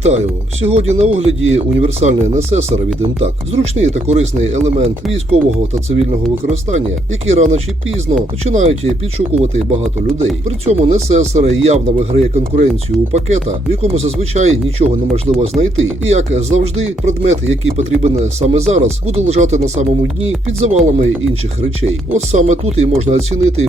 Вітаю! Сьогодні на огляді універсальний несесор від МТАК. Зручний та корисний елемент військового та цивільного використання, який рано чи пізно починають підшукувати багато людей. При цьому несесор явно виграє конкуренцію у пакета, в якому зазвичай нічого неможливо знайти. І як завжди, предмет, який потрібен саме зараз, буде лежати на самому дні під завалами інших речей. От саме тут і можна оцінити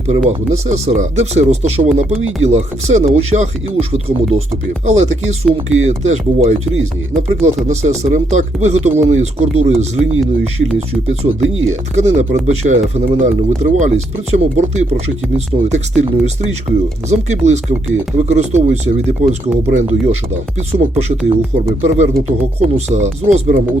перевагу несесора, де все розташовано по відділах, все на очах і у швидкому доступі. Але такі сумки теж бувають різні. Наприклад, несесор МТАК виготовлений з кордури з лінійною щільністю 500 денія. Тканина передбачає феноменальну витривалість. При цьому борти прошиті міцною текстильною стрічкою. Замки блискавки використовуються від японського бренду Yoshida. Підсумок пошитий у формі перевернутого конуса з розміром у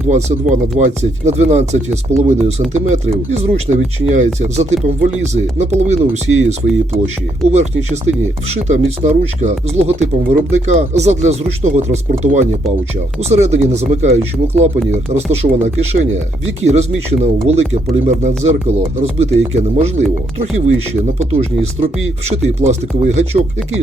22 на 20 на 12,5 см і зручно відчиняється за типом валізи на половину всієї своєї площі. У верхній частині вшита міцна ручка з логотипом виробника задля зручного транспортування пауча. Усередині на замикаючому клапані розташована кишеня, в якій розміщено велике полімерне дзеркало, розбите яке неможливо. Трохи вище на потужній стропі вшитий пластиковий гачок, який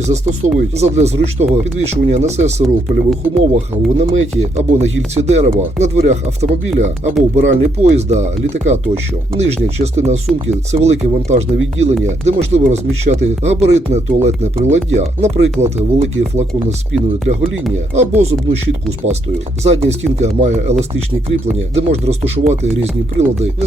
застосовують задля зручного підвішування насесору в польових умовах в наметі або на гільці дерева, на дверях автомобіля або вбиральні поїзда, літака тощо. Нижня частина сумки це велике вантажне відділення, де можливо розміщати габаритне туалетне приладдя, наприклад, великий флакон з піною для гоління або зубну щітку з пастою. Задня стінка має еластичні кріплення, де можна розташувати різні прилади, не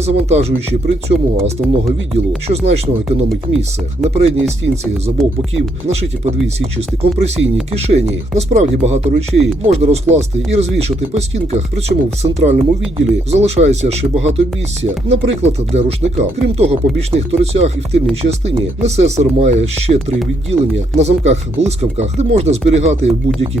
завантажуючи при цьому основного відділу, що значно економить місце. На передній стінці з обох боків нашиті по дві січисті компресійні кишені. Насправді багато речей можна розкласти і розвішати по стінках. При цьому в центральному відділі залишається ще багато місця, наприклад, для рушника. Крім того, по бічних торцях і в тильній частині несесор має ще три відділення на замках блискавках, де можна зберігати будь-які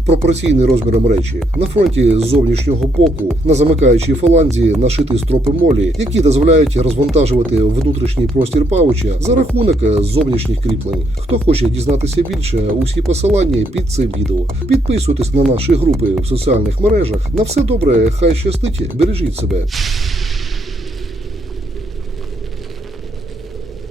пропорційні розміром речі. На фронті зовнішнього боку на замикаючій фаланзі нашити стропи молі, які дозволяють розвантажувати внутрішній простір пауча за рахунок зовнішніх кріплень. Хто хоче дізнатися більше, усі посилання під цим відео. Підписуйтесь на наші групи в соціальних мережах. На все добре, хай щастить, бережіть себе.